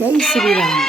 జై శ్రీరామ్.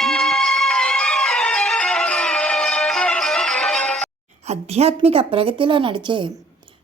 ఆధ్యాత్మిక ప్రగతిలో నడిచే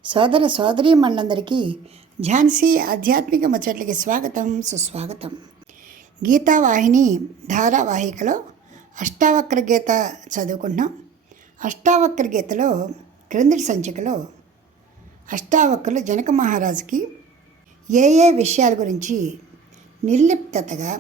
సోదర సోదరీ మనందరికీ ఝాన్సీ ఆధ్యాత్మిక ముచ్చట్లకి స్వాగతం సుస్వాగతం. గీతావాహిని ధారావాహికలో అష్టావక్ర గీత చదువుకుంటున్నాం. అష్టావక్ర గీతలో క్రిందటి సంచికలో అష్టావక్రులు జనక మహారాజుకి ఏ ఏ విషయాల గురించి నిర్లిప్తతగా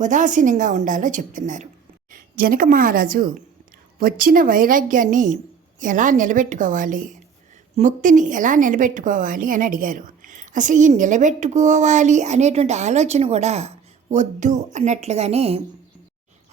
ఉదాసీనంగా ఉండాలో చెప్తున్నారు. జనక మహారాజు వచ్చిన వైరాగ్యాన్ని ఎలా నిలబెట్టుకోవాలి? ముక్తిని ఎలా నిలబెట్టుకోవాలి అని అడిగారు. అసలు ఈ నిలబెట్టుకోవాలి అనేటువంటి ఆలోచన కూడా వద్దు అన్నట్లుగానే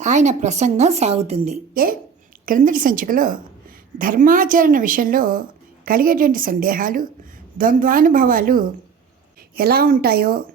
ఆయన ప్రసంగం సాగుతుంది. ఏ? క్రిందటి సంచికలో ధర్మాచరణ విషయంలో కలిగేటువంటి సందేహాలు ద్వంద్వానుభవాలు ఎలా ఉంటాయో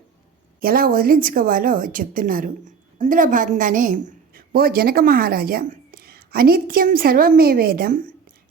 ఎలా వదిలించుకోవాలో చెప్తున్నారు. అందులో భాగంగానే ఓ జనక మహారాజా అనిత్యం సర్వమే వేదం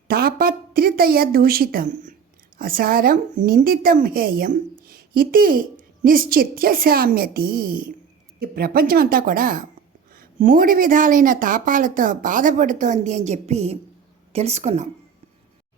తాపత్రితయ దూషితం అసారం నిందితం హేయం ఇది నిశ్చిత్య సామ్యతి ఈ ప్రపంచం అంతా కూడా మూడు విధాలైన తాపాలతో బాధపడుతోంది అని చెప్పి తెలుసుకున్నాం.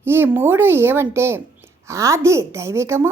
ఈ మూడు ఏవంటే ఆది దైవికము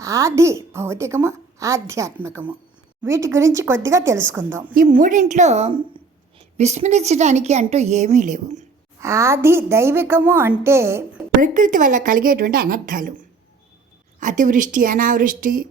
ఆది భౌతికము ఆధ్యాత్మికము. వీటి గురించి కొద్దిగా తెలుసుకుందాం. ఈ మూడింట్లో విస్మరించడానికి అంటూ ఏమీ లేవు. ఆది దైవికము అంటే ప్రకృతి వల్ల కలిగేటువంటి అనర్థాలు. అతివృష్టి అనావృష్టి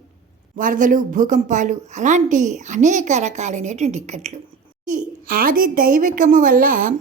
వరదలు భూకంపాలు అలాంటి అనేక రకాలైనటువంటి ఇక్కట్లు. ఈ ఆది దైవికము వల్ల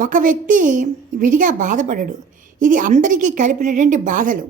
ఒక వ్యక్తి విడిగా బాధపడడు. ఇది అందరికీ కలిపినటువంటి బాధలు.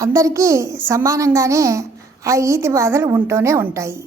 అందరికీ సమానంగానే ఆ ఈతి బాధలు ఉంటూనే ఉంటాయి.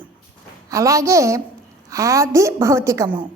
అలాగే ఆది భౌతికము.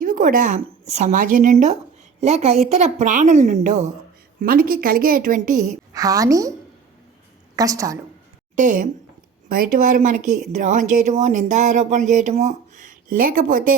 ఇవి కూడా సమాజం నుండో లేక ఇతర ప్రాణుల నుండో మనకి కలిగేటువంటి హాని కష్టాలు. అంటే బయటవారు మనకి ద్రోహం చేయటమో నిందారోపణలు చేయటమో లేకపోతే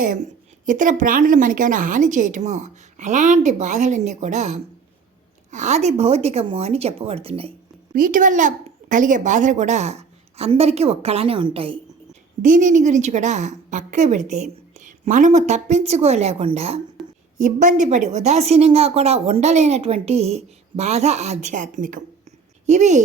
ఇతర ప్రాణులు మనకేమైనా హాని చేయటమో అలాంటి బాధలన్నీ కూడా ఆది భౌతికము అని చెప్పబడుతున్నాయి. వీటి వల్ల కలిగే బాధలు కూడా అందరికీ ఒక్కలానే ఉంటాయి. దీనిని గురించి కూడా పక్క పెడితే మనము తప్పించుకోలేకుండా ఇబ్బంది పడి ఉదాసీనంగా కూడా ఉండలేనటువంటి బాధ ఆధ్యాత్మికం. ఇవి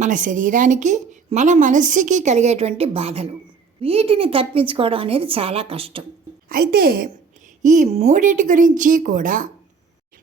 మన శరీరానికి మన మనస్సుకి కలిగేటువంటి బాధలు. వీటిని తప్పించుకోవడం అనేది చాలా కష్టం. అయితే ఈ మూడిటి గురించి కూడా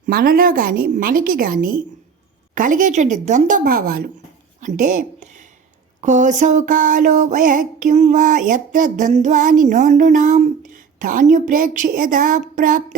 మనలో కానీ మనకి కానీ కలిగేటువంటి ద్వంద్వ భావాలు అంటే కోసౌ కాలో కిం వా ఎత్ర ద్వంద్వాని నోనృణాం తాన్యుప్రేక్ష యథా ప్రాప్త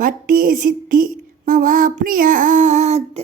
వర్తి సిద్ధి మవాప్నుయాత్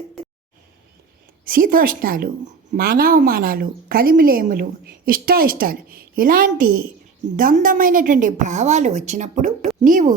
శీతోష్ణాలు మానవమానాలు కలిమిలేములు ఇష్టాయిష్టాలు ఇలాంటి ద్వంద్వమైనటువంటి భావాలు వచ్చినప్పుడు నీవు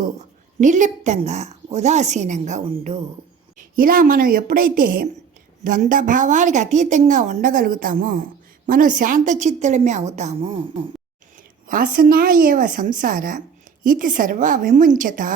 నిర్లిప్తంగా ఉదాసీనంగా ఉండు. ఇలా మనం ఎప్పుడైతే ద్వంద్వ భావాలకు అతీతంగా ఉండగలుగుతామో మనం శాంతచిత్తులమే అవుతాము. వాసనా ఏవ సంసార ఇది సర్వ విముంచతా.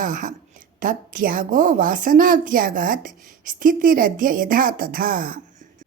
తత్యాగో వాసనాత్యాగాత్ స్థితిరద్య యథాతథా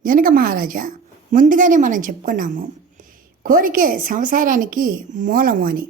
జనక మహారాజా ముందుగానే మనం చెప్పుకున్నాము కోరికే సంసారానికి మూలము అని.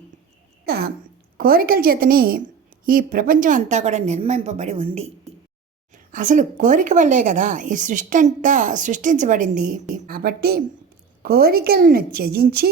కోరికల చేతనే ఈ ప్రపంచం అంతా కూడా నిర్మింపబడి ఉంది. అసలు కోరిక వల్లే కదా ఈ సృష్టి అంతా సృష్టించబడింది. కాబట్టి కోరికలను త్యజించి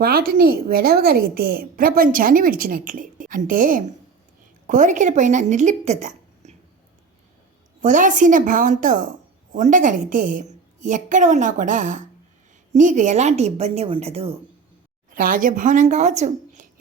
వాటిని విడవగలిగితే ప్రపంచాన్ని విడిచినట్లే. అంటే కోరికలపైన నిర్లిప్తత ఉదాసీన భావంతో ఉండగలిగితే ఎక్కడ ఉన్నా కూడా నీకు ఎలాంటి ఇబ్బంది ఉండదు. రాజభవనం కావచ్చు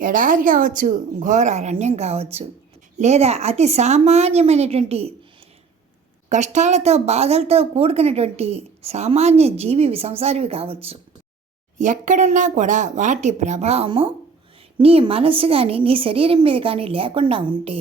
ఎడారి కావచ్చు ఘోర అరణ్యం కావచ్చు లేదా అతి సామాన్యమైనటువంటి కష్టాలతో బాధలతో కూడుకున్నటువంటి సామాన్య జీవి సంసారివి కావచ్చు. ఎక్కడున్నా కూడా వాటి ప్రభావము నీ మనస్సు కానీ నీ శరీరం మీద కానీ లేకుండా ఉంటే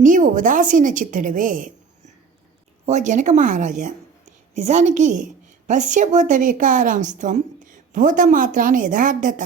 నీవు ఉదాసీన చిత్తుడివే. ఓ జనక మహారాజా నిజానికి పశ్యభూత వికారాంస్త్వం భూతమాత్రాన్ని యథార్థత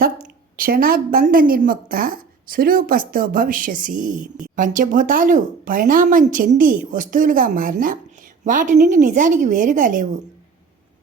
తత్ క్షణాద్బంధ నిర్ముక్త స్వరూపస్థో భవిష్యసి. పంచభూతాలు పరిణామం చెంది వస్తువులుగా మారిన వాటి నుండి నిజానికి వేరుగా లేవు.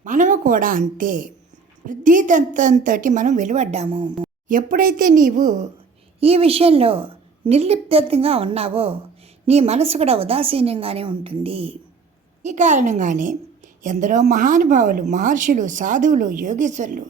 మనము కూడా అంతే. వృద్ధిదంతంతో మనం వెలువడ్డాము. ఎప్పుడైతే నీవు ఈ విషయంలో నిర్లిప్తంగా ఉన్నావో నీ మనసు కూడా ఉదాసీనంగానే ఉంటుంది. ఈ కారణంగానే ఎందరో మహానుభావులు మహర్షులు సాధువులు యోగేశ్వరులు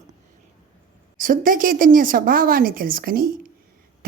శుద్ధ చైతన్య స్వభావాన్ని తెలుసుకుని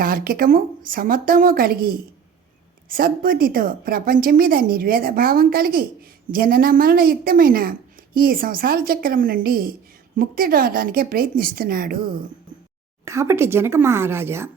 తార్కికము సమత్వము కలిగి సద్బుద్ధితో ప్రపంచం మీద నిర్వేద భావం కలిగి జనన మరణ యుక్తమైన ఈ సంసార చక్రం నుండి ముక్తి రావడానికే ప్రయత్నిస్తున్నాడు. కాబట్టి జనక మహారాజా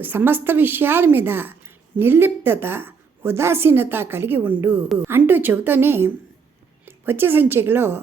సమస్త విషయాల మీద నిర్లిప్తత ఉదాసీనత కలిగి ఉండు అంటూ చెబుతూనే వచ్చే సంచికలో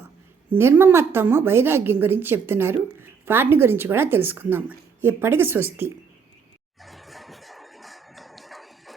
నిర్మమత్వము వైరాగ్యం గురించి చెప్తున్నారు. వాటిని గురించి కూడా తెలుసుకుందాం. ఇప్పటికి స్వస్తి.